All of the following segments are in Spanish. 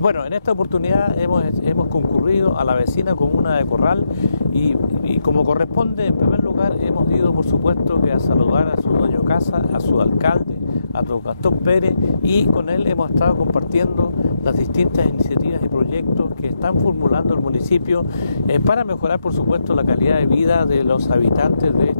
Bueno, en esta oportunidad hemos, hemos concurrido a la vecina comuna de Corral y, como corresponde, en primer lugar, hemos ido, por supuesto, que a saludar a su dueño casa, a su alcalde, a Gastón Pérez, y con él hemos estado compartiendo las distintas iniciativas y proyectos que están formulando el municipio eh, para mejorar, por supuesto, la calidad de vida de los habitantes de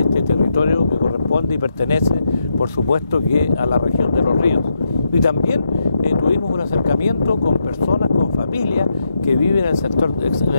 este, territorio que corresponde y pertenece, por supuesto, que a la región de los ríos. Y también eh, tuvimos un acercamiento con personas, con familias que viven en el sector,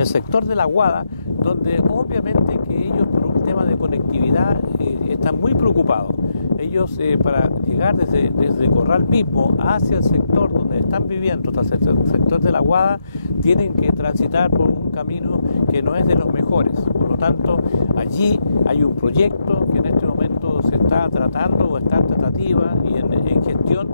sector de la Guada, donde obviamente que ellos por un tema de conectividad eh, están muy preocupados. Ellos eh, para llegar desde, desde Corral mismo hacia el sector donde están viviendo, hasta el sector de la Guada, tienen que transitar por un camino que no es de los mejores. Por lo tanto, allí hay un proyecto que en este momento se está tratando o está en tratativa y en, en gestión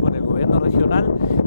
con el gobierno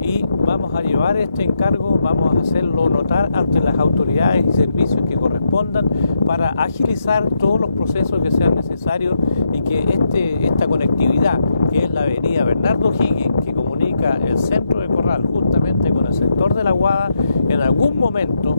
y vamos a llevar este encargo, vamos a hacerlo notar ante las autoridades y servicios que correspondan para agilizar todos los procesos que sean necesarios y que este, esta conectividad, que es la avenida Bernardo Higgins, que comunica el centro de Corral justamente con el sector de la Guada, en algún momento,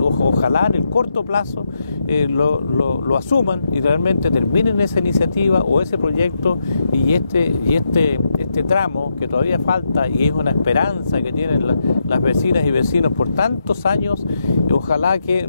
ojalá en el corto plazo, eh, lo, lo, asuman y realmente terminen esa iniciativa o ese proyecto y este, y este, este tramo que todavía falta y es una esperanza que tienen las vecinas y vecinos por tantos años, ojalá que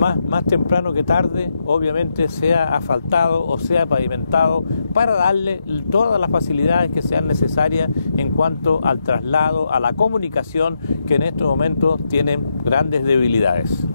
más, más temprano que tarde, obviamente, sea asfaltado o sea pavimentado para darle todas las facilidades que sean necesarias en cuanto al traslado, a la comunicación, que en estos momentos tienen grandes debilidades.